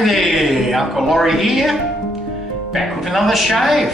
Hey there, Uncle Laurie here, back with another shave.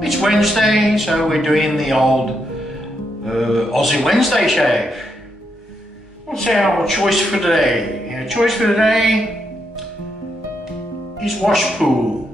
It's Wednesday, so we're doing the old uh, Aussie Wednesday shave. What's our choice for today? Our choice for today is WashPool.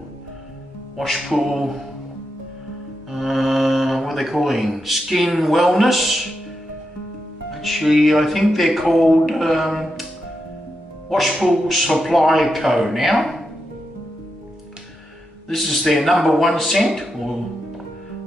Wash pool, uh, what are they calling? Skin wellness. Actually, I think they're called um, Washpool Supply Co. now. This is their number one scent. Well,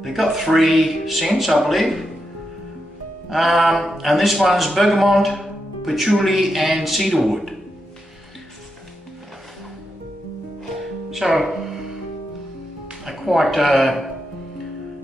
they've got three scents, I believe. Um, and this one's bergamot, patchouli, and cedarwood. So, a quite uh,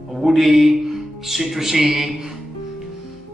a woody, citrusy,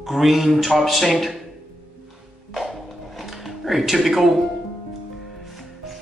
green type scent. Very typical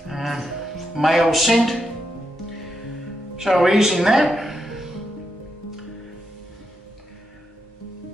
uh, male scent. So we're using that.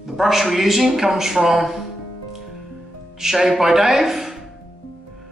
The brush we're using comes from Shave by Dave.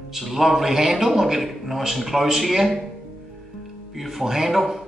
It's a lovely handle. I'll get it nice and close here. Beautiful handle.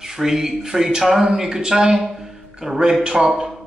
Three, three tone you could say. Got a red top,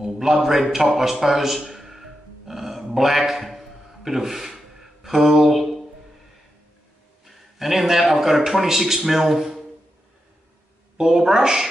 or blood red top I suppose, uh, black, bit of pearl. And in that I've got a 26 mil ball brush,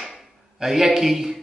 a Yaqi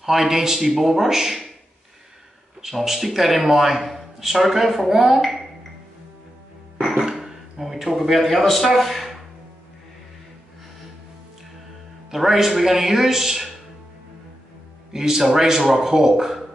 high density ball brush. So I'll stick that in my soaker for a while. When we talk about the other stuff. The razor we're going to use is the RazoRock Hawk.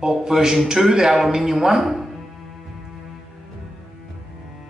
Hawk version 2, the aluminium one.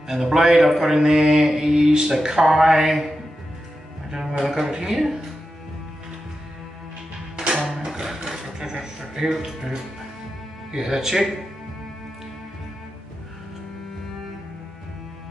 And the blade I've got in there is the Kai, I don't know where I got it here. Yeah, that's it.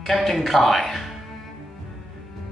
Captain Kai,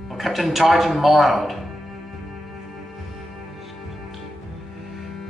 or Captain Titan Mild.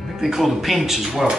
Think they call the pinch as well.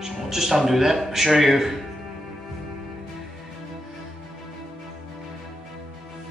So I'll just undo that, show you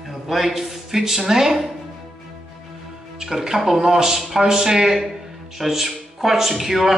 how the blade fits in there. It's got a couple of nice posts there, so it's quite secure.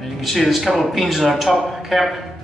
And you can see there's a couple of pins in our top cap.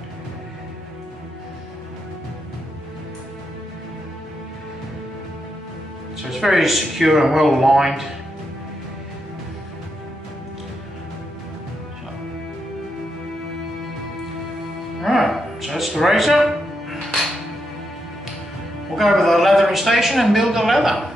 Very secure and well aligned. Alright, so that's the razor. We'll go over the leathering station and build the leather.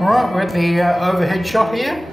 Alright, we're at the uh, overhead shop here.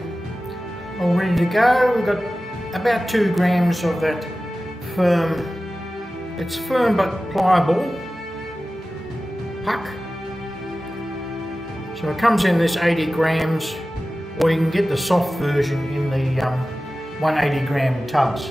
All ready to go. We've got about two grams of that firm, it's firm but pliable puck. So it comes in this 80 grams, or you can get the soft version in the um, 180 gram tubs.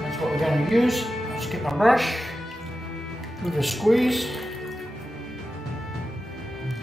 That's what we're going to use. Let's get my brush, give it a squeeze,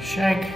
shake,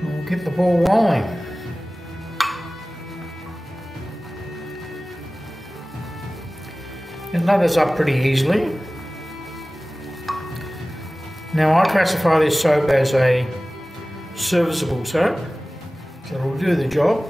and we'll get the ball rolling. It lathers up pretty easily. Now I classify this soap as a serviceable soap, so it'll do the job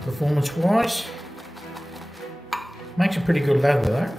performance wise. Makes a pretty good lather though.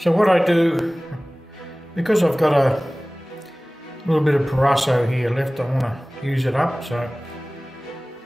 So what I do, because I've got a little bit of Proraso here left, I want to use it up, so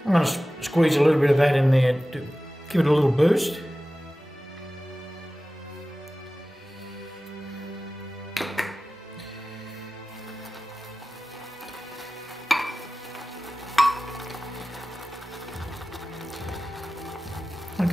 I'm going to squeeze a little bit of that in there to give it a little boost.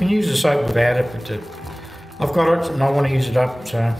Can use the soap without it, but I've got it and I want to use it up, so.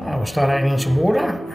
I will start adding some water.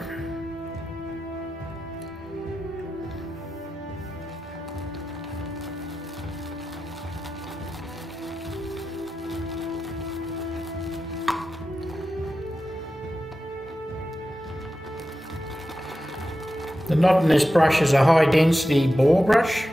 The knot in this brush is a high density boar brush.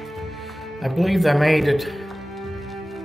I believe they made it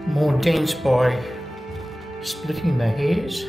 more dense by splitting the hairs.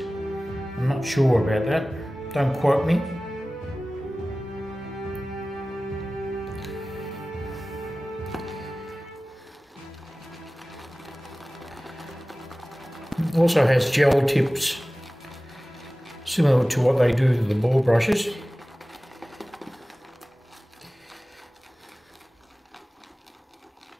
I'm not sure about that. Don't quote me. also has gel tips similar to what they do to the ball brushes.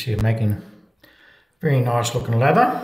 See it making very nice looking leather.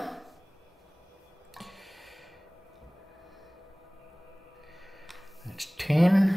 That's 10.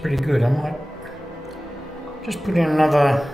Pretty good. I might just put in another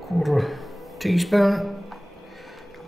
quarter teaspoon.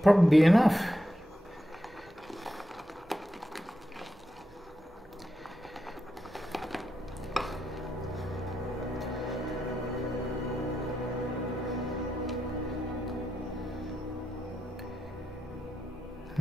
Probably be enough.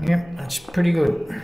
Yep, that's pretty good.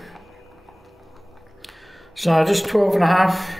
So just 12 and a half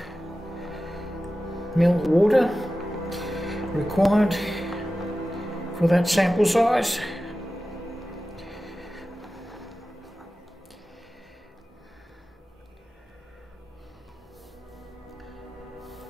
mil water required for that sample size.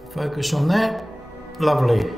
Focus on that. Lovely.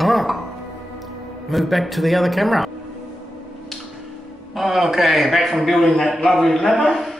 Alright, move back to the other camera. Okay, back from building that lovely leather.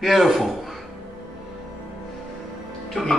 Beautiful.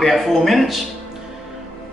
About four minutes.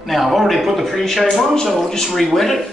Now I've already put the pre-shave on, so I'll just re-wet it.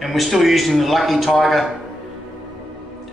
And we're still using the Lucky Tiger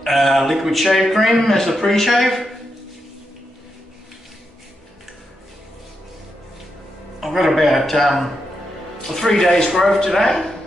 uh, liquid shave cream as the pre-shave. I've got about um, three days growth today.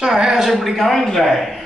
So, how's everybody going today?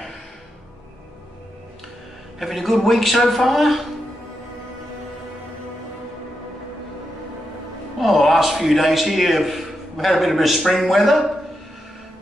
Having a good week so far? Well, the last few days here, we've had a bit of a spring weather.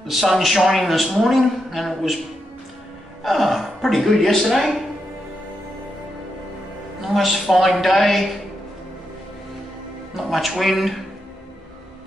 The sun shining this morning, and it was ah, pretty good yesterday. Nice fine day. Not much wind.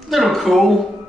A little cool.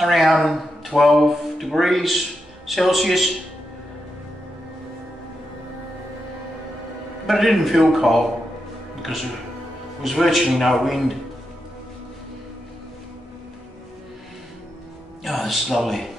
Around 12 degrees Celsius. But it didn't feel cold because there was virtually no wind. Ah, oh, it's lovely.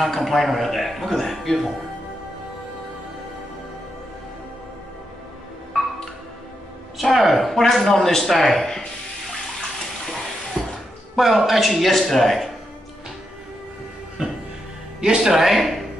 Can't complain about that. Look at that, beautiful. So, what happened on this day? Well, actually yesterday. yesterday,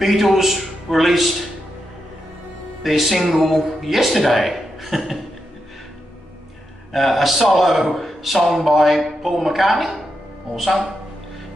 Beatles released their single Yesterday. uh, a solo song by Paul McCartney, or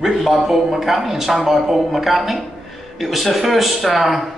written by Paul McCartney and sung by Paul McCartney. It was the first um,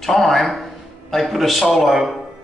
time they put a solo,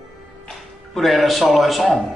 put out a solo song.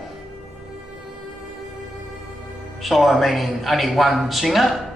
Solo meaning only one singer,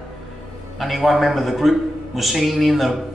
only one member of the group was singing in the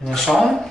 in the song.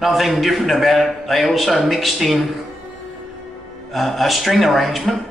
Nothing different about it. They also mixed in uh, a string arrangement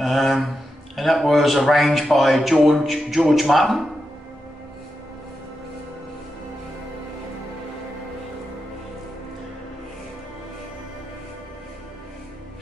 Um, and that was arranged by George, George Martin.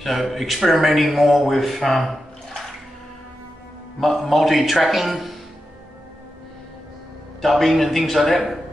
So experimenting more with um, multi-tracking, dubbing and things like that.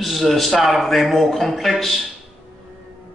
This is the start of their more complex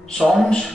songs.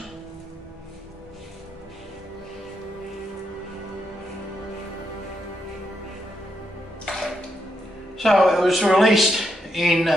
So it was released in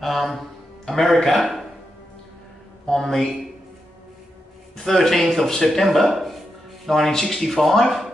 um, America on the 13th of September 1965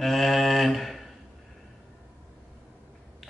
and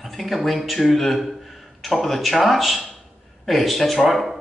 I think it went to the top of the charts yes that's right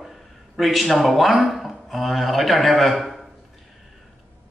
reached number one uh, I don't have a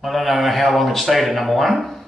I don't know how long it stayed at number one.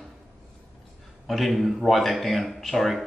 I didn't write that down, sorry.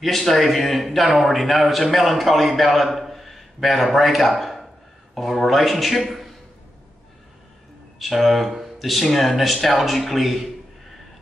Yesterday, if you don't already know, it's a melancholy ballad about a breakup of a relationship. So the singer nostalgically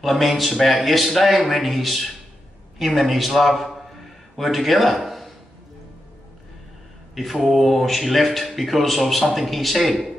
laments about yesterday when his, him and his love were together before she left because of something he said.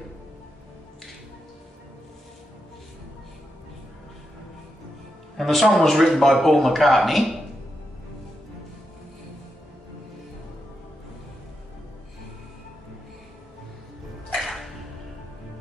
And the song was written by Paul McCartney.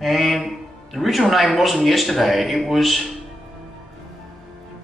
And the original name wasn't yesterday, it was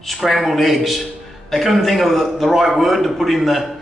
scrambled eggs. They couldn't think of the, right word to put in the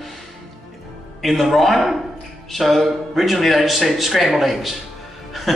in the rhyme, so originally they just said scrambled eggs.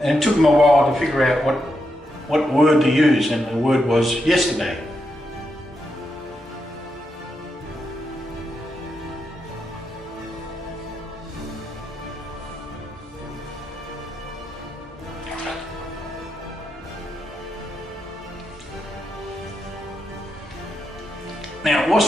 and it took them a while to figure out what, what word to use and the word was yesterday.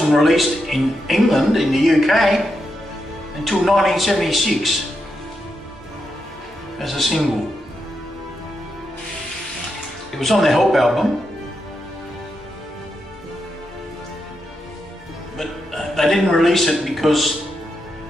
Wasn't released in England, in the UK, until 1976 as a single. It was on the Help album, but uh, they didn't release it because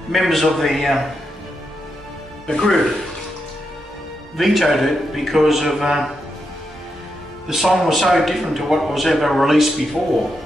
members of the uh, the group vetoed it because of uh, the song was so different to what was ever released before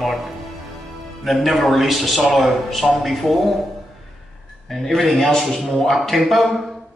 like they've never released a solo song before and everything else was more up tempo.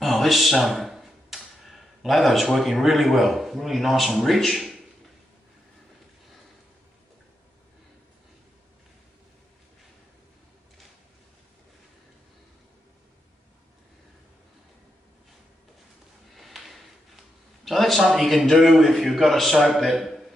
Oh, this um, lather is working really well, really nice and rich. So that's something you can do if you've got a soap that,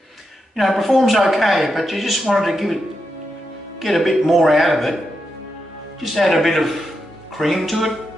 you know, performs okay, but you just wanted to give it, get a bit more out of it. Just add a bit of cream to it.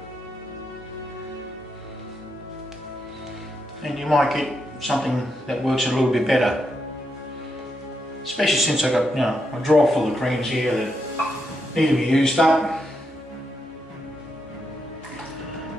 And you might get something that works a little bit better. Especially since I've got, you know, a drawer full of creams here that need to be used up.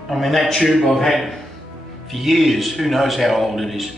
I mean, that tube I've had for years. Who knows how old it is.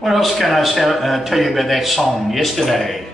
What else can I uh, tell you about that song, Yesterday?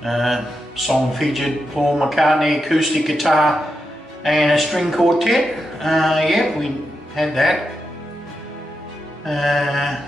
Uh, song featured Paul McCartney, acoustic guitar and a string quartet. Uh, yeah, we had that. Uh,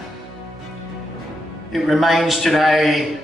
it remains today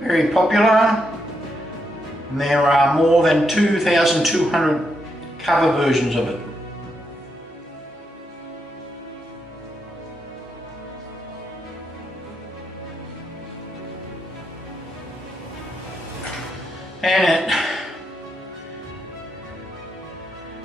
very popular. And there are more than 2,200 cover versions of it. And it,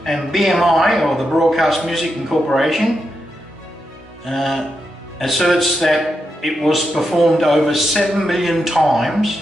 and BMI, or the Broadcast Music Incorporation, uh, asserts that it was performed over 7 million times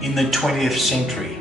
in the 20th century.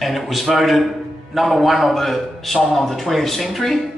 And it was voted number one of the song of the 20th century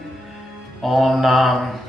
on um,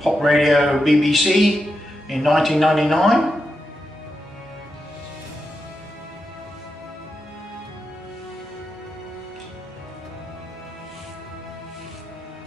pop radio BBC in 1999.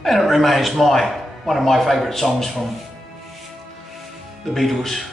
And it remains my one of my favourite songs from the Beatles.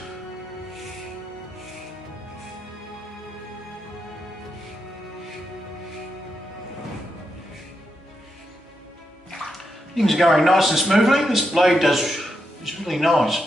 Things are going nice and smoothly. This blade does is really nice.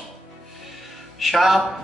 Sharp,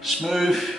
smooth.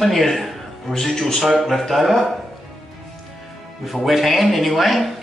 Plenty of residual soap left over, with a wet hand anyway.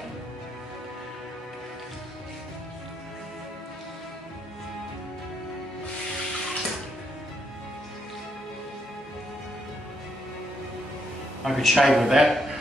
I could shave with that,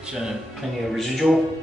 it's uh, plenty of residual.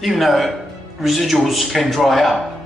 even though residuals can dry up,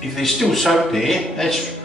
if there's still soap there, that's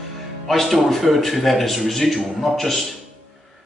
I still refer to that as a residual, not just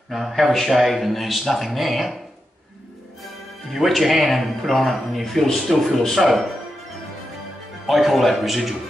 you know, have a shave and there's nothing there. If you wet your hand and put on it and you feel still feel soap, I call that residual.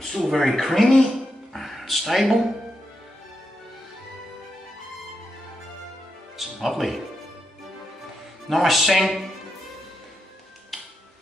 Still very creamy, stable. It's lovely. Nice scent.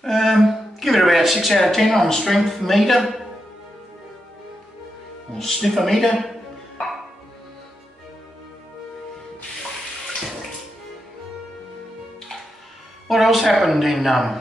Um, give it about 6 out of 10 on strength meter. Or sniffer meter. What else happened in um,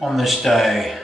on this day.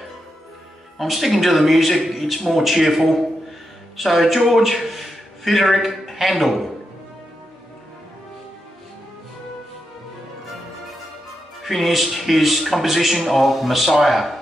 I'm sticking to the music, it's more cheerful. So George Frederick Handel. Finished his composition of Messiah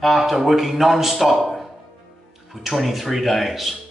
after working non-stop for 23 days.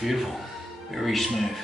Beautiful, very smooth.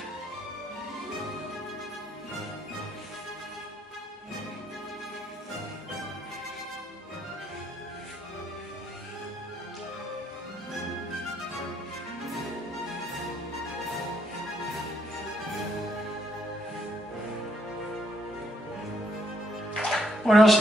What else?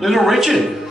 Little Richard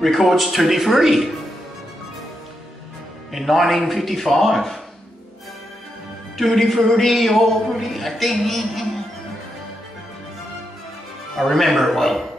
records Tutti Frutti 1955. Tutti Frutti, oh fruity, I think. I remember it well.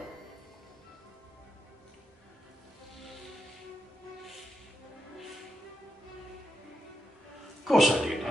Of course I did.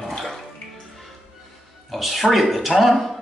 I was three at the time.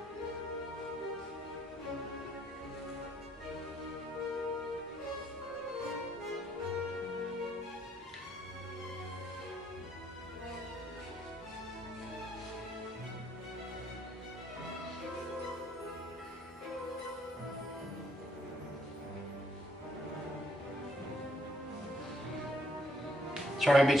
Sorry, a bit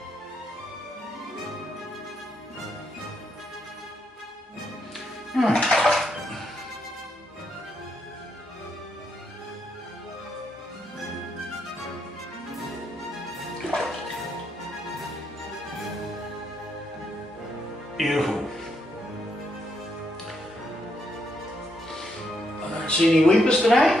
see any weepers today.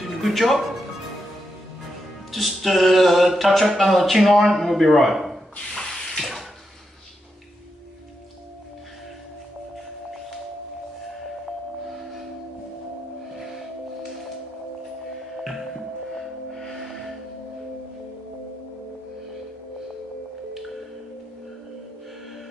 Did a good job. Just uh, touch up another chin line and we'll be right.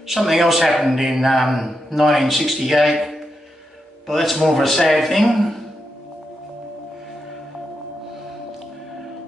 Something else happened in um, 1968, but that's more of a sad thing.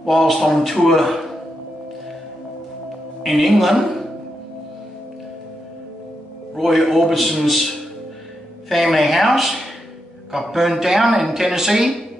Whilst on tour in England, Roy Orbison's family house got burnt down in Tennessee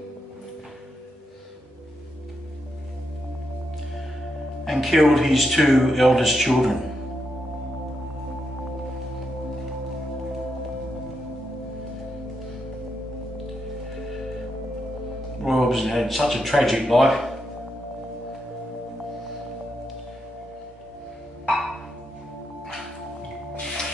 and killed his two eldest children. Had such a tragic life.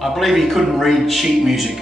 I believe he couldn't read sheet music.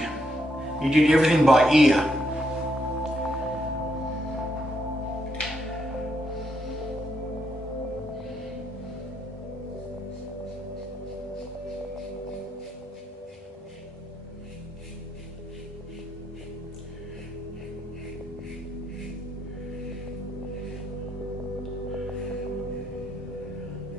He did everything by ear.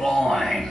Can't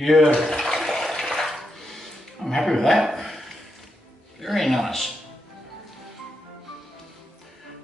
Yeah. I'm happy with that. Very nice.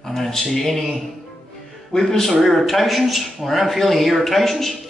I don't see any weepers or irritations, or I don't feel any irritations.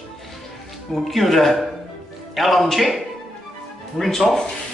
We'll give it a alum check, rinse off.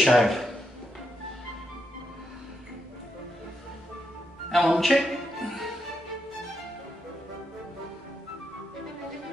Shave. alum check.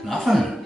Nothing.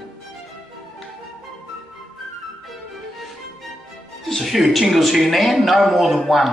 Just a few tingles here and there, no more than one.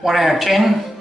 One out of ten.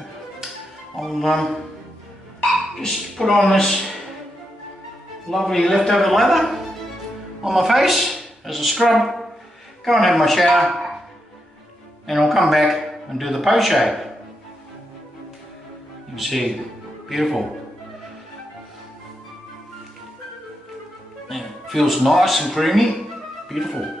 Nice and creamy, beautiful.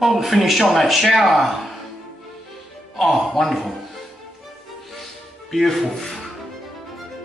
Oh, finished on that shower. Oh, wonderful. Beautiful.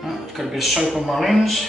Oh, got a bit of soap on my lens.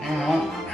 Hang on.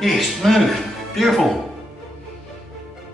Yes, smooth, beautiful.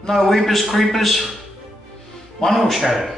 No weepers, creepers. Wonderful shadow.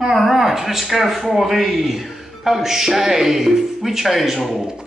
Alright, let's go for the post shave witch hazel.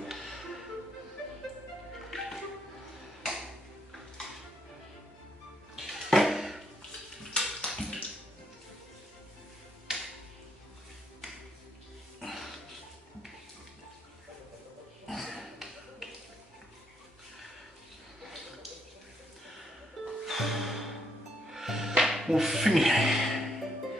We'll finish.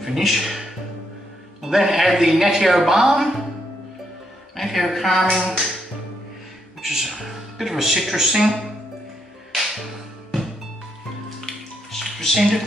finish. We'll then add the Natio Balm, Natio Calming, which is a bit of a citrus thing. Citrus scented,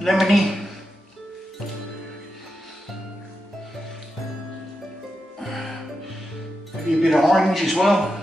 lemony. Maybe a bit of orange as well.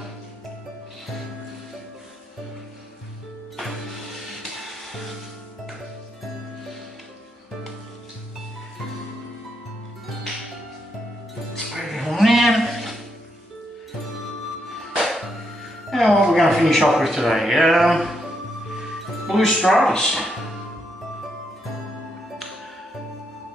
Stratos.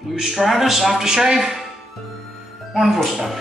Blue Stratos aftershave, wonderful stuff.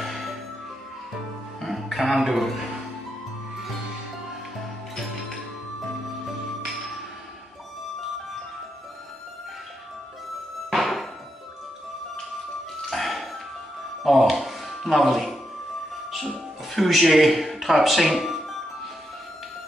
Hmm, can't do it. Oh, lovely. So a Fougere type scent.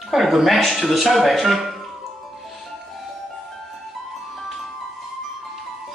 Quite a good match to the soap actually.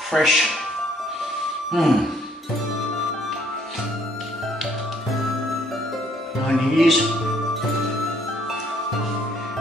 Fresh. Mmm. Nine years.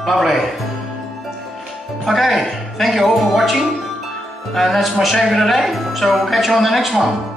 Lovely. Okay, thank you all for watching. And that's my shave of today. So we'll catch you on the next one.